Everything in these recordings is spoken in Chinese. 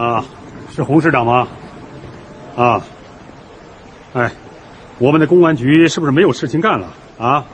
啊，是洪市长吗？啊，哎，我们的公安局是不是没有事情干了啊？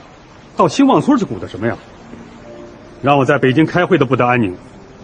到兴旺村去鼓捣什么呀？让我在北京开会都不得安宁，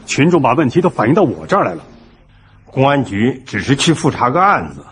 群众把问题都反映到我这儿来了。公安局只是去复查个案子，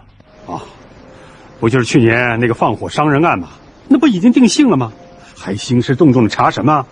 啊，不就是去年那个放火伤人案吗？那不已经定性了吗？还兴师动众的查什么？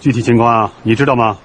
具体情况你知道吗？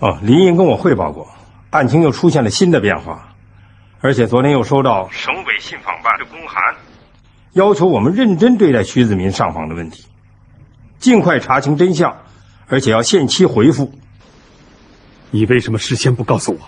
哦，林英跟我汇报过，案情又出现了新的变化，而且昨天又收到省委信访办的公函，要求我们认真对待徐子民上访的问题，尽快查清真相，而且要限期回复。你为什么事先不告诉我？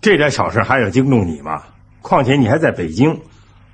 这点小事还要惊动你吗？况且你还在北京，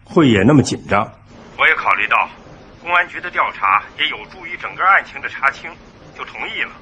会也那么紧张。我也考虑到公安局的调查也有助于整个案情的查清，就同意了。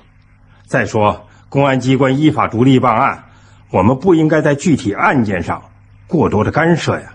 再说。公安机关依法独立办案，我们不应该在具体案件上过多的干涉呀。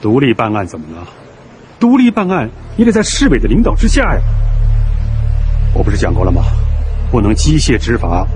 独立办案怎么了？独立办案也得在市委的领导之下呀。我不是讲过了吗？不能机械执法，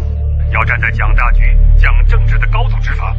要站在讲大局、讲政治的高度执法。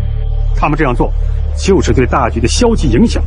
他们这样做，就是对大局的消极影响。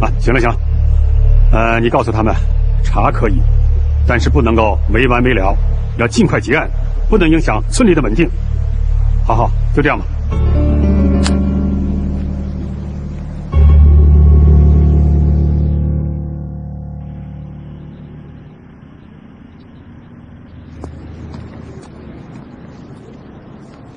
啊，行了行了，呃，你告诉他们，查可以，但是不能够没完没了，要尽快结案。不能影响村里的稳定。好好，就这样吧。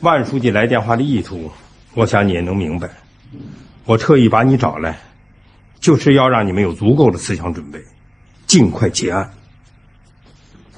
万书记来电话的意图，我想你也能明白。我特意把你找来，就是要让你们有足够的思想准备。尽快结案。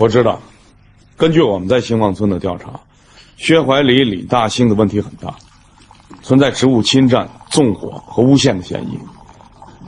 我知道，根据我们在兴旺村的调查，薛怀礼、李大兴的问题很大，存在职务侵占、纵火和诬陷的嫌疑。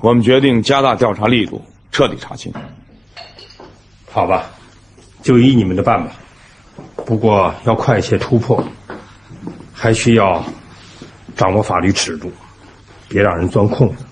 我们决定加大调查力度，彻底查清。好吧，就依你们的办吧。不过要快一些突破，还需要掌握法律尺度，别让人钻空子。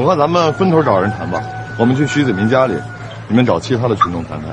我看咱们分头找人谈吧。我们去徐子民家里，你们找其他的群众谈谈，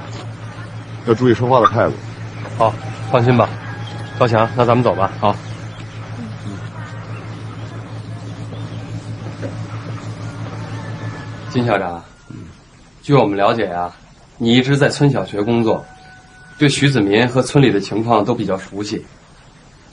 要注意说话的态度。好，放心吧，高强，那咱们走吧。好。金校长，据我们了解呀，你一直在村小学工作，对徐子民和村里的情况都比较熟悉。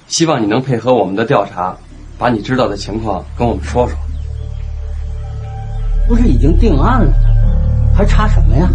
希望你能配合我们的调查，把你知道的情况跟我们说说。不是已经定案了，还查什么呀？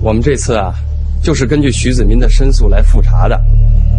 我们这次啊，就是根据徐子民的申诉来复查的，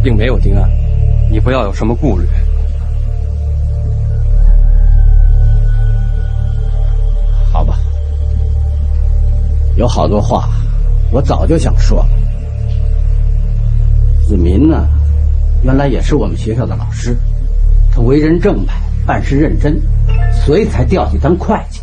并没有定案，你不要有什么顾虑。好吧，有好多话，我早就想说了。子民呢，原来也是我们学校的老师，他为人正派，办事认真，所以才调去当会计。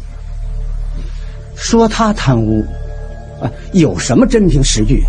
说他贪污，啊，有什么真凭实据？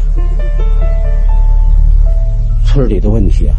村里的问题啊，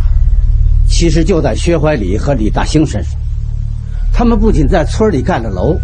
其实就在薛怀礼和李大兴身上。他们不仅在村里盖了楼，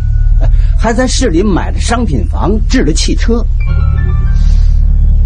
还在市里买了商品房、置了汽车。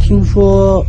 听说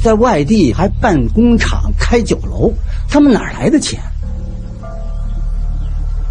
在外地还办工厂、开酒楼，他们哪来的钱？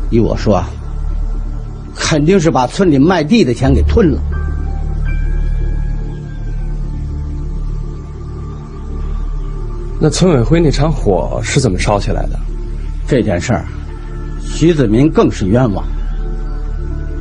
依我说啊。肯定是把村里卖地的钱给吞了。那村委会那场火是怎么烧起来的？这件事儿，徐子民更是冤枉。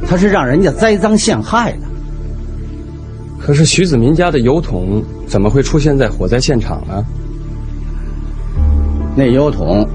他是让人家栽赃陷害的。可是徐子民家的油桶怎么会出现在火灾现场呢？那油桶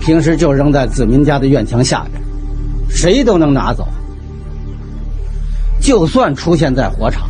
平时就扔在子民家的院墙下边，谁都能拿走。就算出现在火场，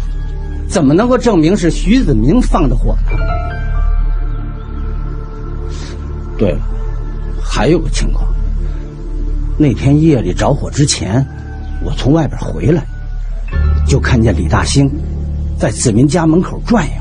怎么能够证明是徐子明放的火呢？对了，还有个情况，那天夜里着火之前，我从外边回来，就看见李大兴在子民家门口转悠。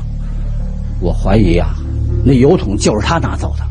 我怀疑呀，那油桶就是他拿走的。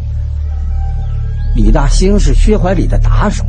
李大兴是薛怀礼的打手，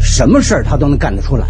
什么事儿他都能干得出来。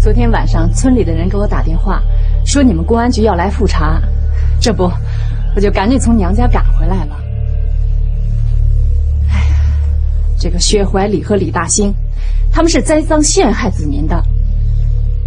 昨天晚上村里的人给我打电话，说你们公安局要来复查，这不，我就赶紧从娘家赶回来了。哎呀，这个薛怀礼和李大兴，他们是栽赃陷害子民的。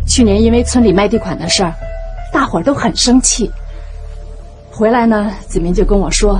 去年因为村里卖地款的事儿，大伙儿都很生气。回来呢，子民就跟我说，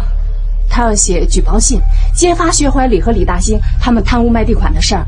他要写举报信，揭发薛怀礼和李大兴他们贪污卖地款的事儿。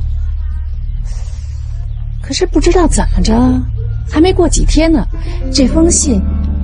可是不知道怎么着，还没过几天呢，这封信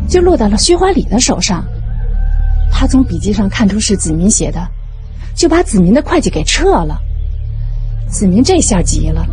就落到了薛怀礼的手上。他从笔记上看出是子民写的，就把子民的会计给撤了。子民这下急了，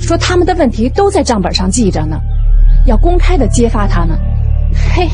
说他们的问题都在账本上记着呢，要公开的揭发他们。嘿，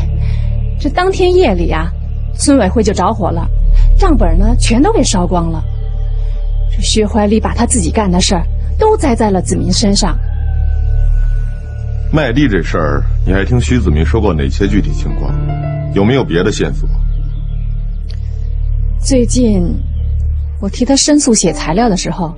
这当天夜里啊，村委会就着火了，账本呢全都给烧光了。这薛怀礼把他自己干的事儿。都栽在了子民身上。卖地这事儿，你还听徐子民说过哪些具体情况？有没有别的线索？最近，我替他申诉写材料的时候，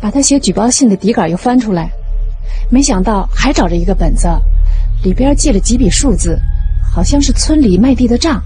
把他写举报信的底稿又翻出来，没想到还找着一个本子，里边记了几笔数字，好像是村里卖地的账。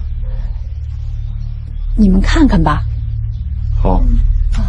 你们看看吧。好。李主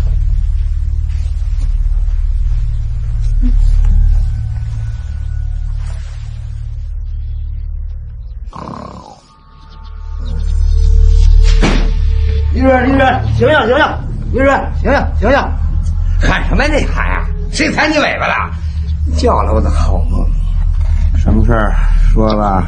任，李主任，醒醒，醒醒！李主任，醒醒，醒醒！喊什么你喊呀？谁踩你尾巴了？叫了我的好梦。什么事儿？说吧。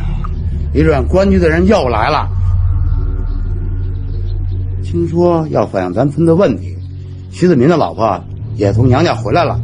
李主任，公安局的人又来了，听说要反映咱村的问题。徐子明的老婆也从娘家回来了。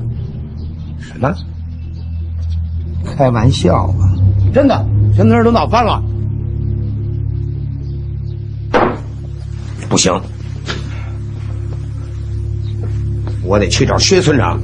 什么？开玩笑吧？真的，全村都闹翻了。不行，我得去找薛村长。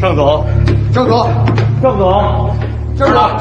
郑总，郑总，郑总，郑总，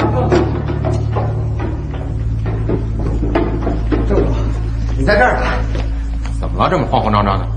郑总，你在这儿呢？怎么了？这么慌慌张张的？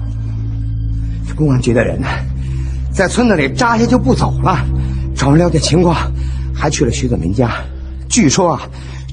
这公安局的人呢，在村子里扎下就不走了。找人了解情况，还去了徐子民家。据说啊，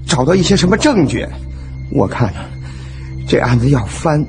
找到一些什么证据。我看，这案子要翻。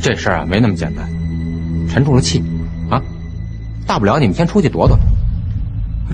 这事儿啊，没那么简单，沉住了气，啊，大不了你们先出去躲躲。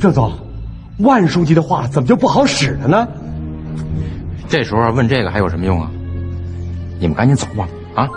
郑总，万书记的话怎么就不好使了呢？这时候问这个还有什么用啊？你们赶紧走吧，啊，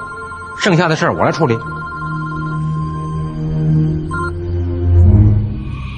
剩下的事儿我来处理。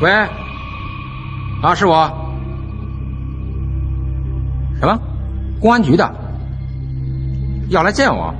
喂，啊，是我。什么？公安局的要来见我，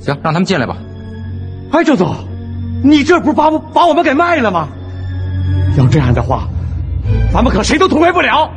行，让他们进来吧。哎，郑总，你这不是把我把我们给卖了吗？要这样的话，咱们可谁都突围不了。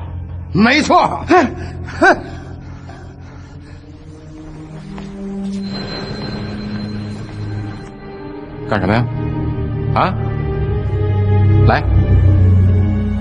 没错。哼干什么呀？啊？来，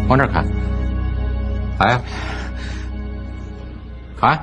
往这砍。来呀！砍！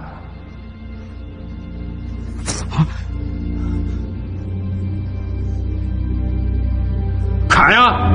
砍呀！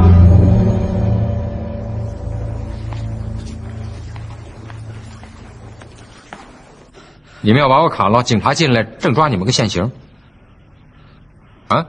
你们要把我砍了，警察进来正抓你们个现行。啊！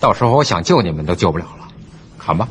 到时候我想救你们都救不了了，砍吧！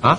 啊！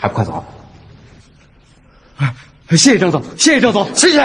还不快走！谢谢郑总，谢谢郑总，谢谢。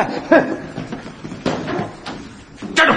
站住！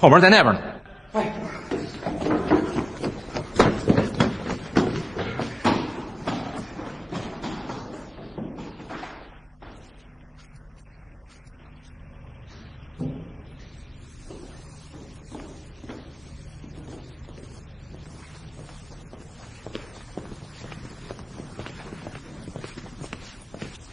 后门在那边呢。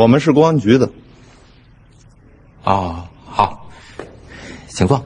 我们是公安局的。哦，好，请坐。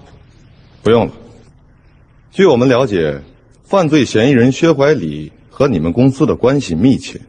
不用了。据我们了解，犯罪嫌疑人薛怀礼和你们公司的关系密切。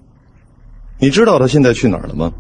你知道他现在去哪儿了吗？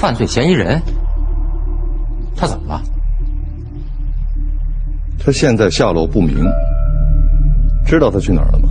犯罪嫌疑人？他怎么了？他现在下落不明。知道他去哪儿了吗？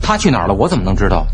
他去哪儿了？我怎么能知道？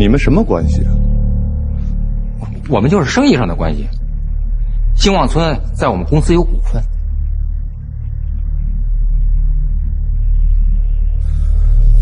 你们什么关系啊？我们就是生意上的关系。兴旺村在我们公司有股份。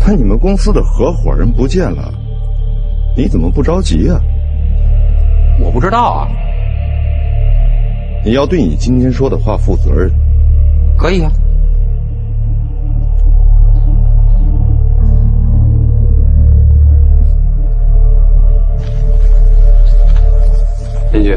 那你们公司的合伙人不见了，你怎么不着急啊？我不知道啊。你要对你今天说的话负责任。可以啊。邻居，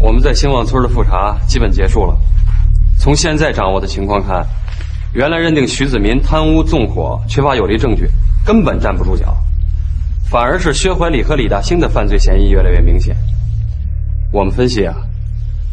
我们在兴旺村的复查基本结束了。从现在掌握的情况看，原来认定徐子民贪污纵火缺乏有力证据，根本站不住脚，反而是薛怀礼和李大兴的犯罪嫌疑越来越明显。我们分析啊，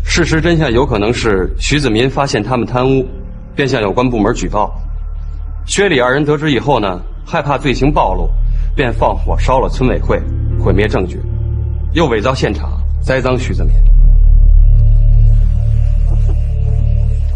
事实真相有可能是徐子民发现他们贪污，便向有关部门举报。薛李二人得知以后呢，害怕罪行暴露，便放火烧了村委会。毁灭证据，又伪造现场，栽赃徐子民。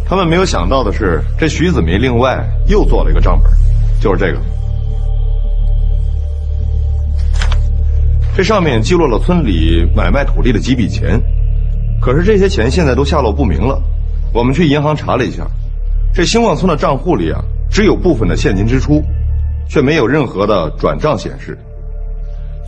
他们没有想到的是，这徐子民另外又做了一个账本，就是这个。这上面记录了村里买卖土地的几笔钱，可是这些钱现在都下落不明了。我们去银行查了一下，这兴旺村的账户里啊，只有部分的现金支出，却没有任何的转账显示。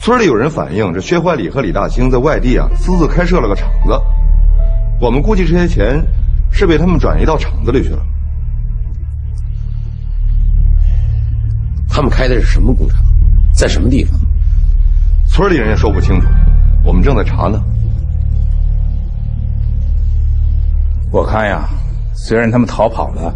村里有人反映，这薛怀礼和李大兴在外地啊私自开设了个厂子。我们估计这些钱是被他们转移到厂子里去了。他们开的是什么工厂，在什么地方？村里人也说不清楚，我们正在查呢。我看呀，虽然他们逃跑了，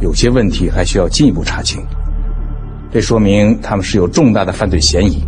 有些问题还需要进一步查清。这说明他们是有重大的犯罪嫌疑。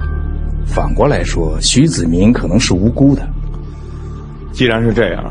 反过来说，徐子明可能是无辜的。既然是这样，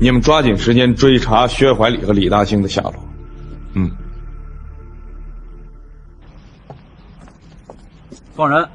你们抓紧时间追查薛怀礼和李大兴的下落。嗯。放人，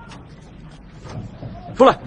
出来。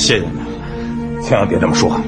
谢谢您，千万别这么说。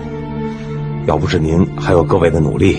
要不是您还有各位的努力，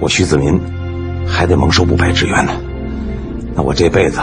我徐子民还得蒙受不白之冤呢。那我这辈子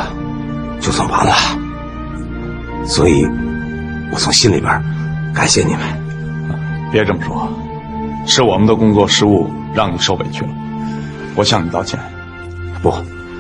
就算完了。所以，我从心里边感谢你们。别这么说，是我们的工作失误让你受委屈了，我向你道歉。不，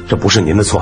这不是您的错。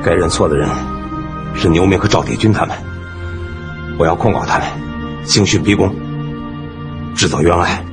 该认错的人。是牛明和赵铁军他们，我要控告他们刑讯逼供，制造冤案。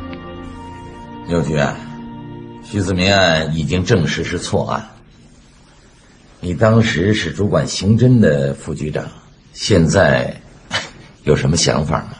刘局，徐子明案已经证实是错案。你当时是主管刑侦的副局长，现在有什么想法吗？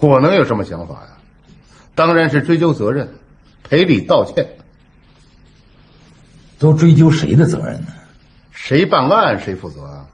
我能有什么想法呀？当然是追究责任，赔礼道歉。都追究谁的责任呢？谁办案谁负责啊？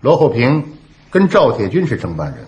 罗厚平跟赵铁军是承办人，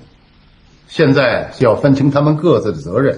现在就要分清他们各自的责任，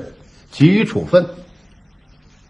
给予处分。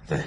对。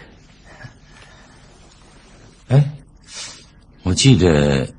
哎，我记得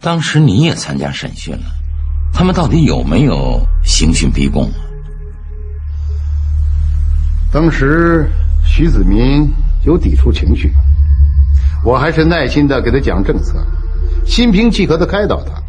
当时你也参加审讯了，他们到底有没有刑讯逼供？当时徐子民有抵触情绪，我还是耐心的给他讲政策，心平气和的开导他。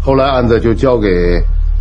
后来案子就交给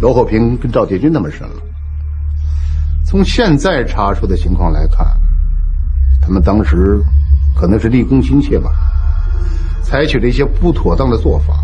罗厚平跟赵铁军他们审了。从现在查出的情况来看，他们当时可能是立功心切吧，采取了一些不妥当的做法。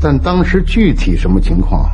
但当时具体什么情况，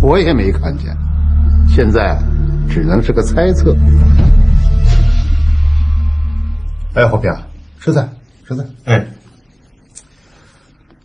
我也没看见，现在只能是个猜测。哎，后边，实在，实在，哎，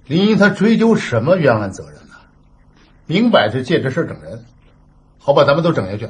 林英他追究什么冤案责任呢？明摆着借这事整人。好把，咱们都整下去，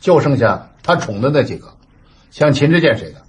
就剩下他宠的那几个，像秦志健谁的？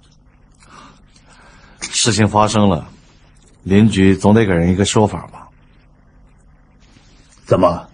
事情发生了，邻居总得给人一个说法吧？怎么？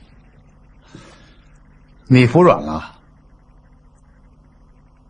你服软了？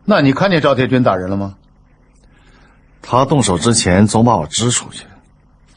那你看见赵铁军打人了吗？他动手之前总把我支出去。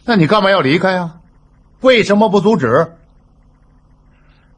那你干嘛要离开啊？为什么不阻止？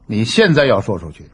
你现在要说出去。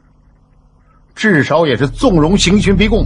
至少也是纵容刑讯逼供，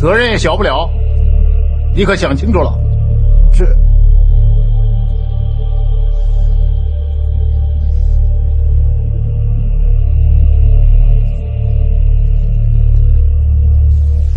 责任也小不了。你可想清楚了？这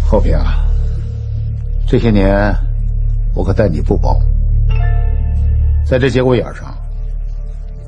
后平啊，这些年我可待你不薄，在这节骨眼上，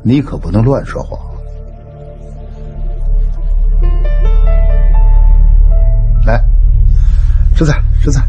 你可不能乱说话。实在，实在。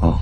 啊，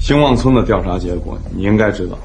兴旺村的调查结果你应该知道。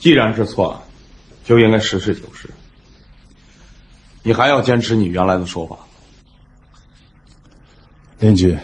既然是错案，就应该实事求是。你还要坚持你原来的说法？邻居，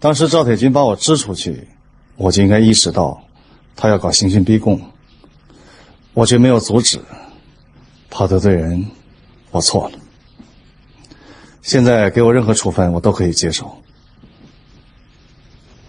当时赵铁军把我支出去，我就应该意识到他要搞刑讯逼供，我却没有阻止，怕得罪人。我错了，现在给我任何处分，我都可以接受。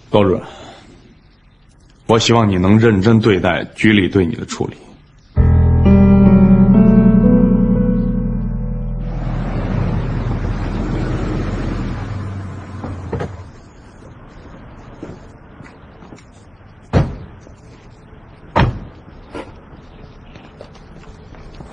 高主任，我希望你能认真对待局里对你的处理。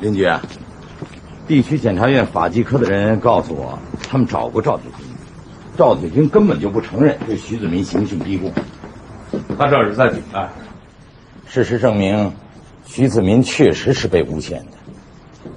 邻居。地区检察院法纪科的人告诉我，他们找过赵铁军，赵铁军根本就不承认对徐子民刑讯逼供，他这是在抵赖。事实证明，徐子民确实是被诬陷的，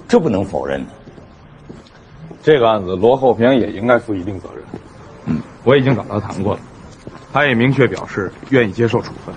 这不能否认的。这个案子，罗厚平也应该负一定责任。嗯，我已经找他谈过了，他也明确表示愿意接受处分，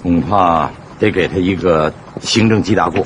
恐怕得给他一个行政记大过。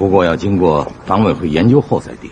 不过要经过党委会研究后再定。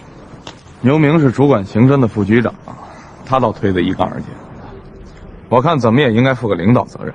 牛明是主管刑侦的副局长，他倒推得一干二净。我看怎么也应该负个领导责任。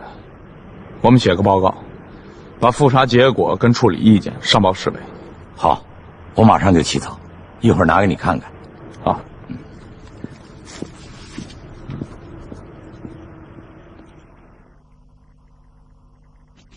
我们写个报告，把复查结果跟处理意见上报市委。好，我马上就起草，一会儿拿给你看看。好。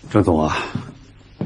郑总啊，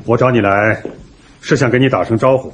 我找你来。是想跟你打声招呼，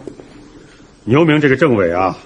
牛明这个政委啊，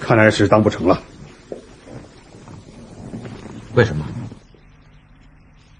看来是当不成了。为什么？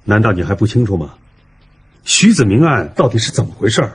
难道你还不清楚吗？徐子明案到底是怎么回事？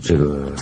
这个，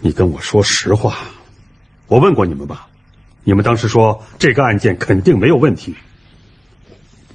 你跟我说实话。我问过你们吧，你们当时说这个案件肯定没有问题，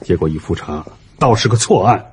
结果一复查，倒是个错案。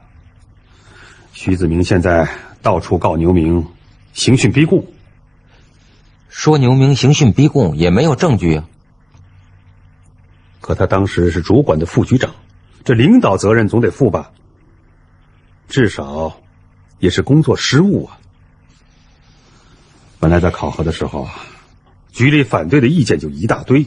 徐子明现在到处告牛明刑讯逼供，说牛明刑讯逼供也没有证据啊。可他当时是主管的副局长，这领导责任总得负吧？至少也是工作失误啊。本来在考核的时候啊，局里反对的意见就一大堆，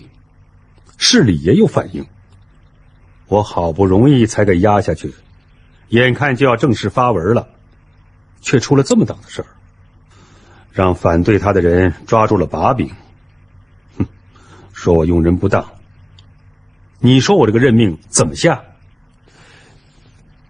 市里也有反应，我好不容易才给压下去。眼看就要正式发文了，却出了这么档子事儿，让反对他的人抓住了把柄。哼，说我用人不当。你说我这个任命怎么下？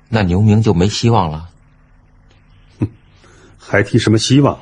那牛明就没希望了。哼，还提什么希望？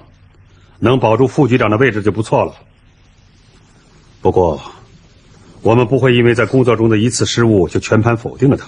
能保住副局长的位置就不错了。不过，我们不会因为在工作中的一次失误就全盘否定了他。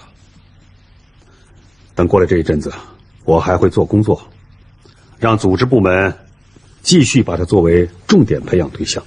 等过了这一阵子，我还会做工作，让组织部门继续把他作为重点培养对象。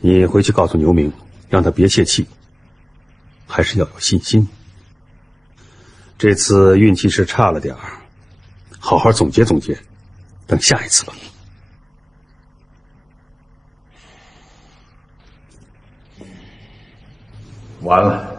你回去告诉牛明，让他别泄气，还是要有信心。这次运气是差了点儿，好好总结总结，等下一次吧。完了，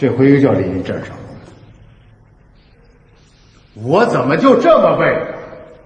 这回又叫林林站上了，我怎么就这么背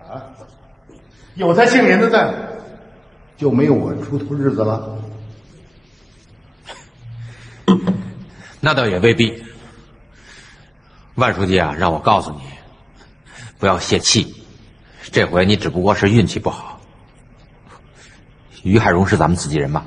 啊？有他姓林的在，就没有我出头日子了。那倒也未必。万书记啊，让我告诉你，不要泄气，这回你只不过是运气不好。于海荣是咱们自己人吧？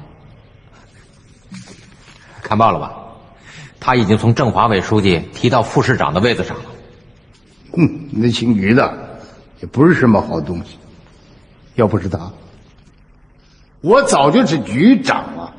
看报了吧？他已经从政法委书记提到副市长的位子上了。哼，那姓于的也不是什么好东西。要不是他，我早就是局长了，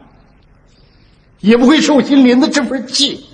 也不会受心林的这份气。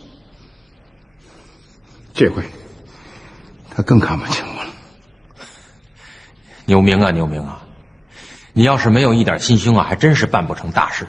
这回他更看不起我了。牛明啊，牛明啊，你要是没有一点心胸啊，还真是办不成大事。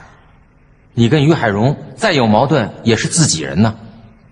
你跟于海荣再有矛盾，也是自己人呢。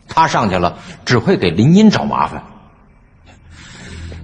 他上去了，只会给林荫找麻烦。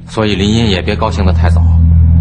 所以林荫也别高兴的太早，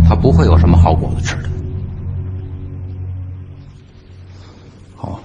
他不会有什么好果子吃的。好，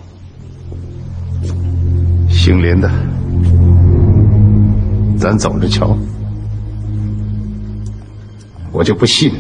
姓林的，咱走着瞧。我就不信，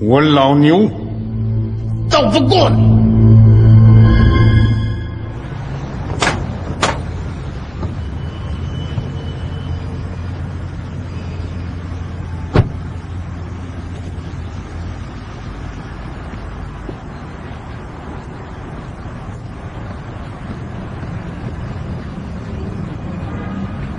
我老牛斗不过你。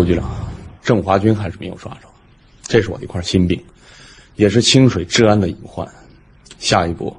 顾局长，郑华军还是没有抓着，这是我的一块心病，也是清水治安的隐患。下一步，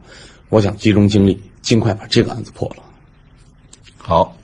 我想集中精力，尽快把这个案子破了。好，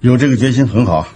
有这个决心很好。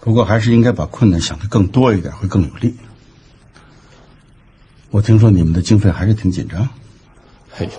不过还是应该把困难想得更多一点，会更有利。我听说你们的经费还是挺紧张。哎呦，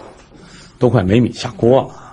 都快没米下锅了。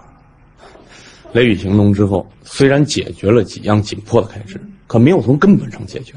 雷雨行动之后，虽然解决了几样紧迫的开支，可没有从根本上解决。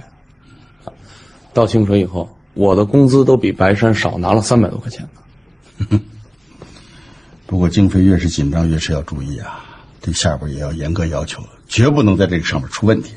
到清水以后，我的工资都比白山少拿了三百多块钱呢。不过经费越是紧张，越是要注意啊，对下边也要严格要求，绝不能在这个上面出问题。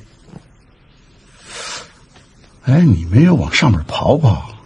哎，你没有往上面跑跑，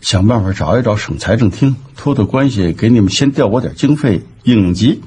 想办法找一找省财政厅，托托关系，给你们先调拨点经费应应急。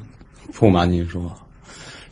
不瞒您说，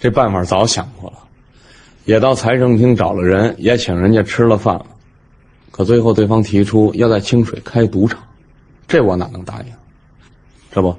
这办法早想过了，也到财政厅找了人，也请人家吃了饭了，可最后对方提出要在清水开赌场，这我哪能答应？这不，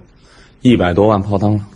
一百多万泡汤了。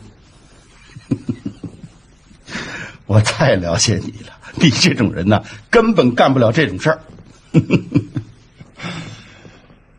我太了解你了，你这种人呢，根本干不了这种事儿。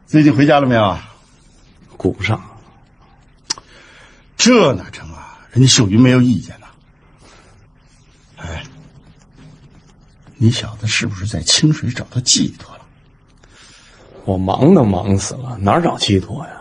最近回家了没有？顾不上。这哪成啊？人家秀云没有意见呢。哎，你小子是不是在清水找到寄托了？我忙都忙死了，哪找寄托呀？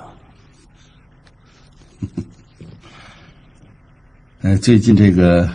嗯，最近这个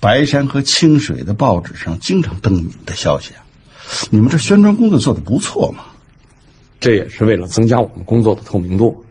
白山和清水的报纸上经常登你们的消息啊，你们这宣传工作做的不错嘛。这也是为了增加我们工作的透明度。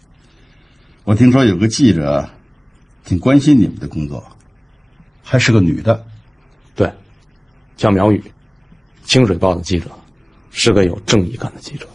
我听说有个记者挺关心你们的工作，还是个女的。对，叫苗雨，清水报的记者，是个有正义感的记者。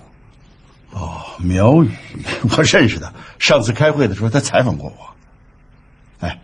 哦，苗雨，我认识他。上次开会的时候，他采访过我。哎，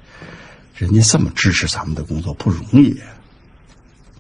人家这么支持咱们的工作不容易，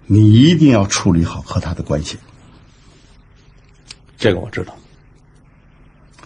你一定要处理好和他的关系。这个我知道。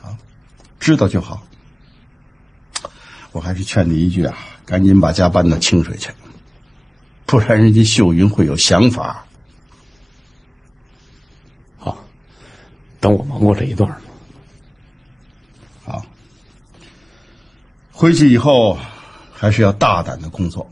啊，知道就好。我还是劝你一句啊，赶紧把家搬到清水去，不然人家秀云会有想法。好，等我忙过这一段。好，回去以后还是要大胆的工作，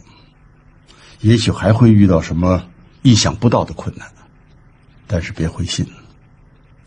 也许还会遇到什么意想不到的困难，但是别灰心，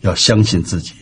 要相信自己，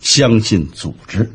相信组织。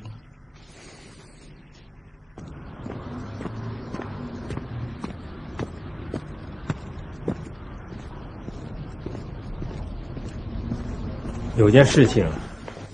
有件事情，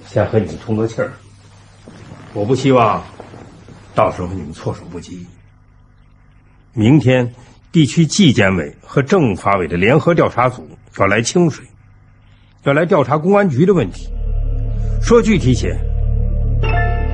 想和你们通个气儿。我不希望到时候你们措手不及。明天，地区纪检委和政法委的联合调查组要来清水，要来调查公安局的问题。说具体些，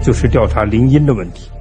就是调查林荫的问题。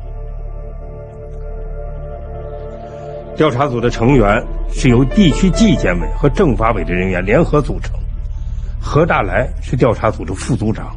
调查组的成员是由地区纪检委和政法委的人员联合组成。何大来是调查组的副组长。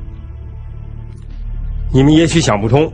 你们也许想不通，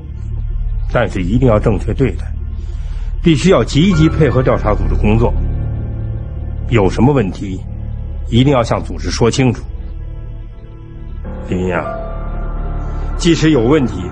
但是一定要正确对待，必须要积极配合调查组的工作。有什么问题，一定要向组织说清楚。林呀，即使有问题，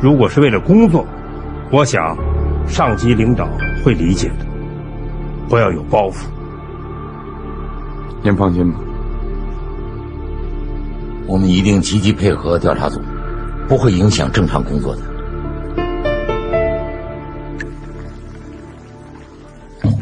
如果是为了工作，我想上级领导会理解的。不要有包袱。您放心吧。我们一定积极配合调查组，不会影响正常工作的。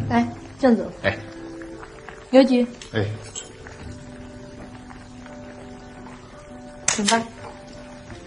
来，郑总。哎，刘局。哎，请吧。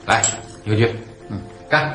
来，刘局。嗯，干。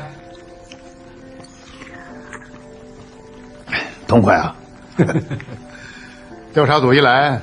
痛快啊！调查组一来，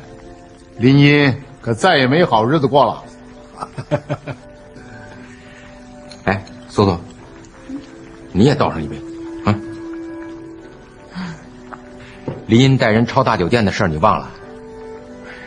林荫可再也没好日子过了。哎，苏苏，你也倒上一杯，啊！林荫带人抄大酒店的事儿你忘了？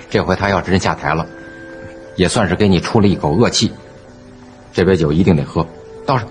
这回他要真下台了，也算是给你出了一口恶气。这杯酒一定得喝，倒上。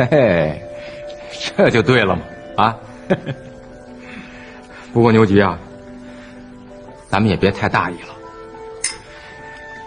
嘿嘿，这就对了嘛！啊，不过牛局啊，咱们也别太大意了。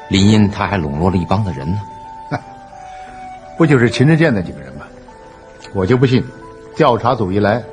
林荫他还笼络了一帮子人呢，不就是秦志健那几个人吗？我就不信，调查组一来，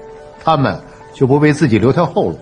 他们就不为自己留条后路。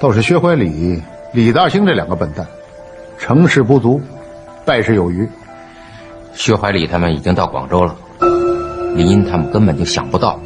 倒是薛怀礼、李大兴这两个笨蛋，成事不足，败事有余。薛怀礼他们已经到广州了，林荫他们根本就想不到。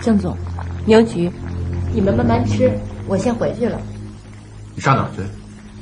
郑总，牛局，你们慢慢吃，我先回去了。你上哪儿去？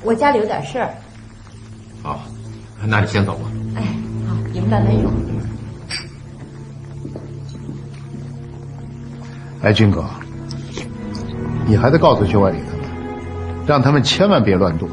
我家里有点事儿。好，那你先走吧。哎，好，你们慢慢用。哎，军哥。你还得告诉薛怀礼他们，让他们千万别乱动，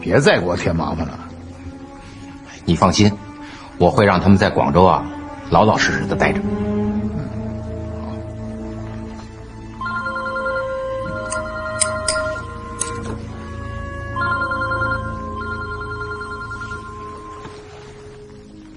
别再给我添麻烦了。你放心，我会让他们在广州啊，老老实实的待着。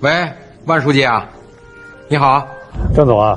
喂，万书记啊，你好，郑总啊，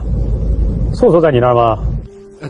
素素在你那儿吗？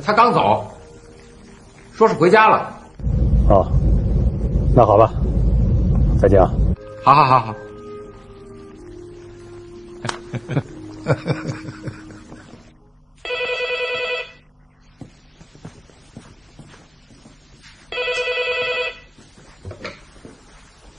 他刚走。说是回家了，哦，那好吧，再见啊！好好好好。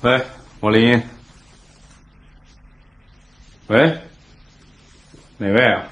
喂，王林。喂，哪位啊？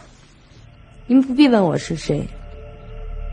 您不必问我是谁，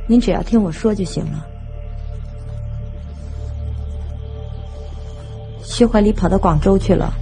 您只要听我说就行了。薛怀礼跑到广州去了，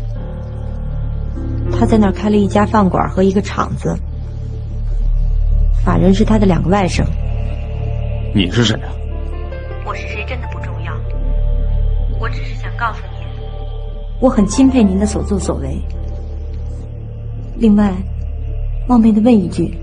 他在那儿开了一家饭馆和一个厂子，法人是他的两个外甥。你是谁啊？我是谁真的不重要，我只是想告诉您，我很钦佩您的所作所为。另外，冒昧的问一句，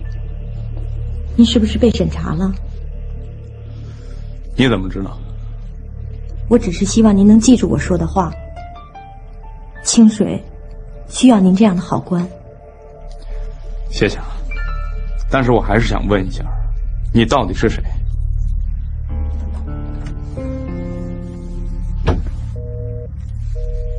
您是不是被审查了？你怎么知道？我只是希望您能记住我说的话。清水需要您这样的好官。谢谢啊，但是我还是想问一下，你到底是谁？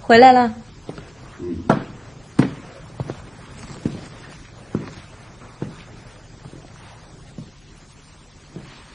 回来了。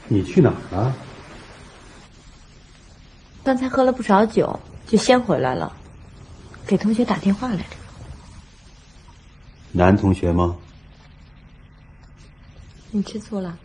你去哪儿了？刚才喝了不少酒，就先回来了，给同学打电话来着。男同学吗？你吃醋了？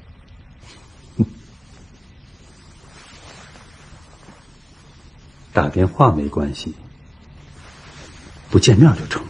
打电话没关系，不见面就成。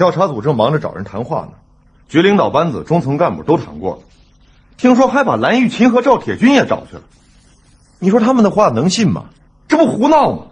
调查组正忙着找人谈话呢，局领导班子、中层干部都谈过了，听说还把蓝玉琴和赵铁军也找去了。你说他们的话能信吗？这不胡闹吗？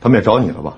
他们也找你了吧？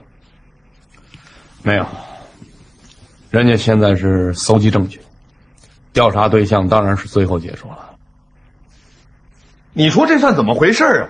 没有，人家现在是搜集证据，调查对象当然是最后结束了。你说这算怎么回事啊？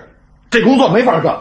这工作没法干。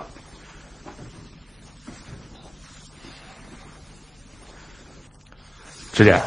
师姐，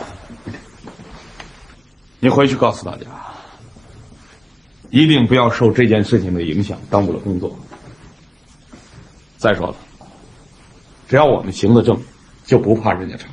你回去告诉大家，一定不要受这件事情的影响，耽误了工作。再说了，只要我们行得正，就不怕人家查。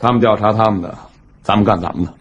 他们调查他们的，咱们干咱们的。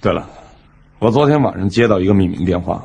对了，我昨天晚上接到一个匿名电话，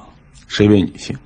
是一位女性，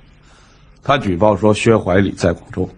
她举报说薛怀礼在广州，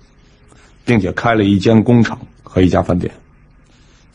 并且开了一间工厂和一家饭店。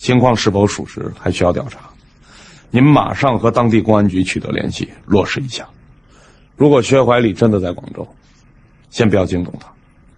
情况是否属实，还需要调查。您马上和当地公安局取得联系，落实一下。如果薛怀礼真的在广州，先不要惊动他，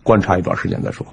观察一段时间再说。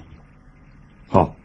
好，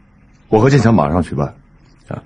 我和建强马上去办。啊。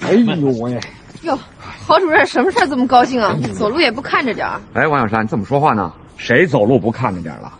哎呦喂！哟，郝主任什么事这么高兴啊？走路也不看着点儿。哎，王小山，你怎么说话呢？谁走路不看着点了？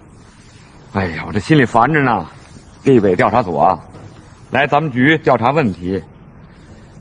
哎呀，我这心里烦着呢。地委调查组啊，来咱们局调查问题，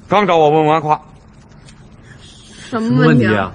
刚找我问完话。什么问题啊？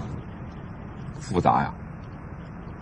复杂呀，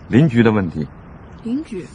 邻居的问题。邻居？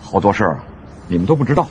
好多事儿，你们都不知道。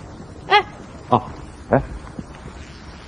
哎。啊，哎，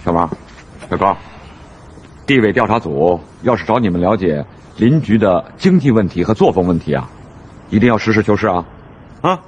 小王，小高，地委调查组要是找你们了解。邻局的经济问题和作风问题啊，一定要实事求是啊！啊，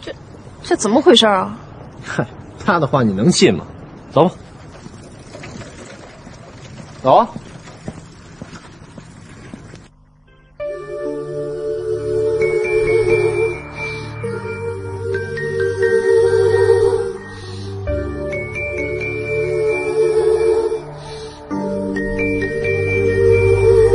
这这怎么回事啊？嗨，他的话你能信吗？走吧，走啊！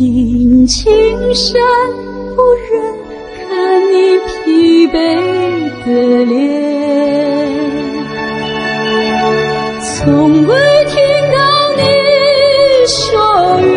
饮青山不忍看你疲惫的脸从未听到你说远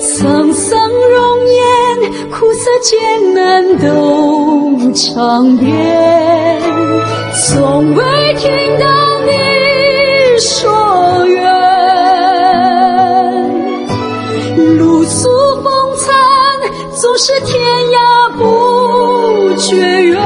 沧桑容颜苦涩艰难都尝遍从未听到是天涯不绝缘，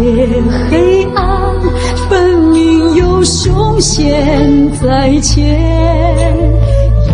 夜黑暗，分明有凶险在前，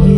夜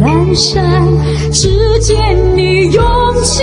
阑珊，只见你勇气。